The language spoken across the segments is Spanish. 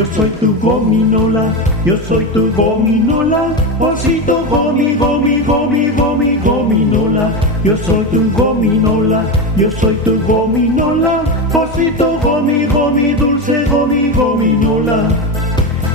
Yo soy tu gominola, yo soy tu gominola, osito gomi, gomi, gomi, gomi, gominola. Yo soy tu gominola, yo soy tu gominola, osito gomi, gomi, dulce gomi, gominola.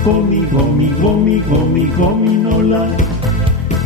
Gomi, gomi, gomi, gomi, gominola.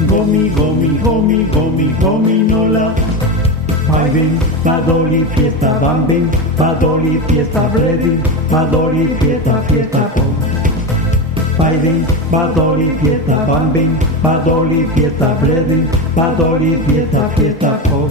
Gomi, gomi, gomi, gomi, gominola. Biden, Padoli, fiesta, bamben, Padoli, fiesta, ready, Padoli, fiesta, fiesta, pom. Biden, Padoli, fiesta, bamben, Padoli, fiesta, ready, Padoli, fiesta, fiesta, pom.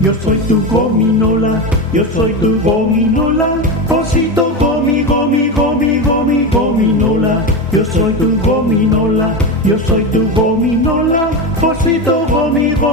Yo soy tu gominola, yo soy tu gominola, osito gomi, gomi, gomi, gomi, gominola. Yo soy tu gominola, yo soy tu gominola,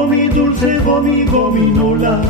gomi, dulce gomi, gominola.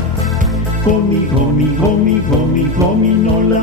Gomi, gomi, gomi, gomi, gominola.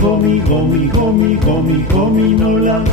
Gomi, gomi, gomi, gomi, gominola.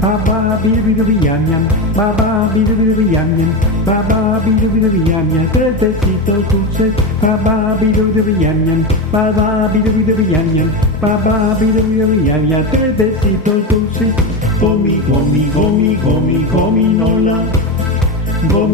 Ba ba bi bi bi bi yam yam, ba ba bi bi bi yam yam, ba ba bi bi bi yam yam, pececitos dulces, ba ba bi bi bi yam yam, ba ba bi bi bi yam yam, ba ba bi bi bi yam yam, pececitos dulces.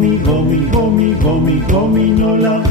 Gomi, gomi, gomi, gomi, gominola.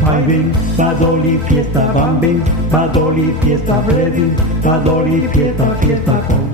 Bailen, Padoli, fiesta, bamben, Padoli, fiesta, ready, Padoli, fiesta, fiesta, pom.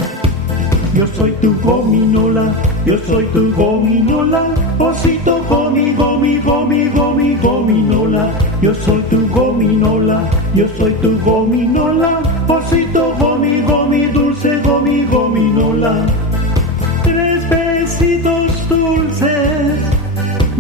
Yo soy tu gominola, yo soy tu gominola, osito gomi, gomi, gomi, gomi, gominola. Yo soy tu gominola, yo soy tu gominola, osito gomi, gomi, dulce gomi, gominola.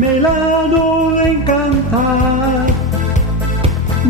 Me la no encantar.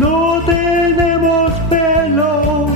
No tenemos pelo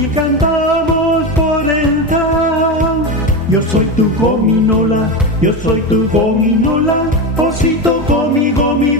y cantamos por entrar. Yo soy tu gominola, yo soy tu gominola, osito gomi, gomi,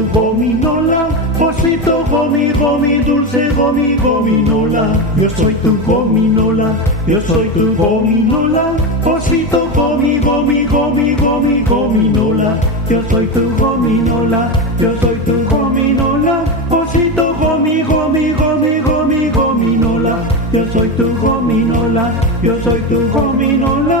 gomi, dulce gomi, gominola. Yo soy tu gominola, yo soy tu gominola, osito gomi, gomi, gomi, gomi, gominola. Yo soy tu gominola, yo soy tu gominola, osito gomi, gomi, gomi, gomi, gominola. Yo soy tu gominola, yo soy tu gominola,